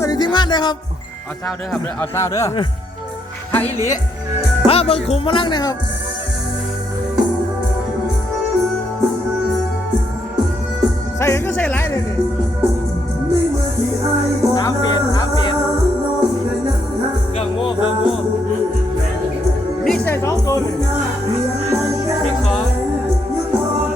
กันในทีมงานเลยครับเอาเศร้าเด้อครับเด้อเอาเศร้าเด้อทางอีหลีมาเบิ่งขุมพลังนะครับใส่ก็ใส่หลายเลยนี่น้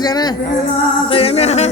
เมื่อกี้เสียนะใส่ยังไงฮะ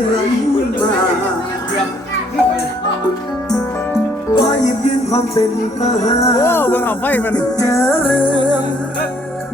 ก็หยิบยืนความเป็นทหาโอ้รเบิ่งเอาไฟมันเจอเรื่อง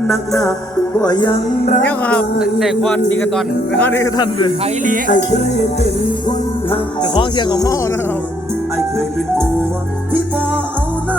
หนักหนักๆก็ยังรัเนี่ยครับแต่ควันดีกันตอนแล้วก็นี่ท่านเลยทางอีหลีไอ้เคยเป็นคนทแต่ของเสียงของหม้อนะครับำไอ้เคยเป็นผัวที่พอเอาหน้า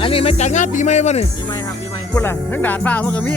อันนี้ไม่จัดงานปีใหม่ป่ะนี่มีไหมครับมีไหมพูดอะไรทั้งดาดฟ้ามันก็มี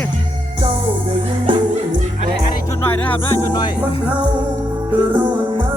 เจ้าก็ยัง อันนี้อันนี้ชุดหน่อยนะครับเด้อชุดหน่อย คนเฮาเดือดร้อนมา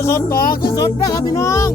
ำสดต่อคือสดนะครับพี่น้อง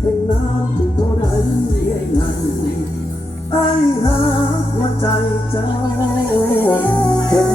เห็นน้ำเท่าเห็นหันไอ้หาหัวใจเจ้าเห็น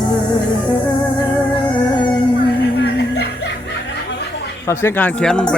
ขับเสียงการแขนไป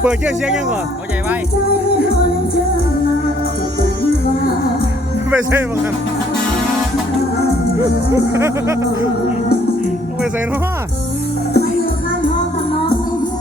เงียบๆและเปิดเครื่องเสียงยังก่อนเข้าใจไว้ใจรอและเชิญมาจะเป็นว่าไม่ใช่บางกันไม่ใส่เนาะมาอยู่ข้างท้องกับน้องไม่ดี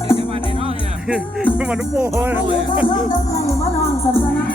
เดี๋ยวจะมาในนอกเนี่ยมันโป้เลยมาอยู่ข้างท้องกับใครว่าน้องสัมปน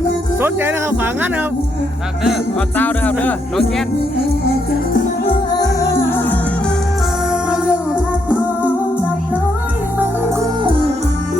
นสนใจนะครับฝากงานนะครับครับเด้อเอาเศร้าเด้อครับเด้อน้องแค้น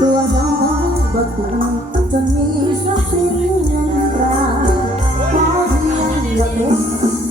ตัวน้องบ่ถึงจนมีทรัพย์สินเงินตราขอเพียงอย่าเป็น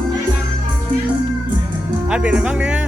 ฟัน่อยครับอัดเบียดให้ฟังเนี่ย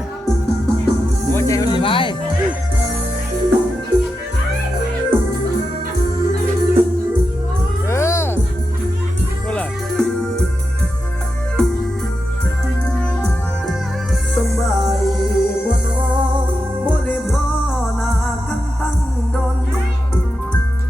หัวใจมันดีไปเออก็ล่ะสำบายบ่นอบ่ได้พ่อหน้ากันตั้งดน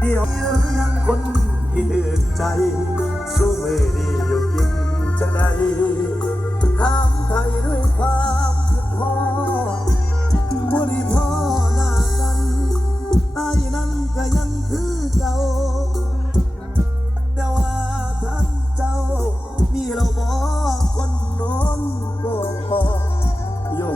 เดี๋ยวยังคนที่ถือดใจ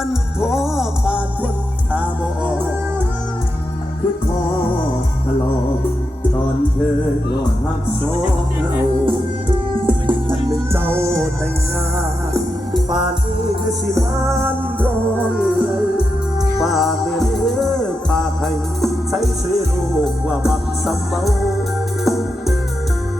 มันพอปานคนตาบอคือพอตลอดตอนเคยรอดหักสองเราท่านเป็นเจ้าแต่งงานป่านนี้คือสิมานรองเลยป่าเด้อป่าไทยใช้ซื้อลูกว่าบักสำเมา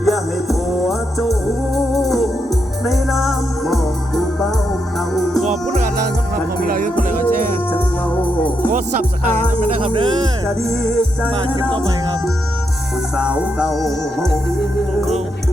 อย่าให้ผัวโจ้ในน้ำขอ โคตรสับสไครต์ไม่ได้ครับเด้อจะดีใจมาคลิปต่อไปครับผู้สาวเก่าเฮาเอา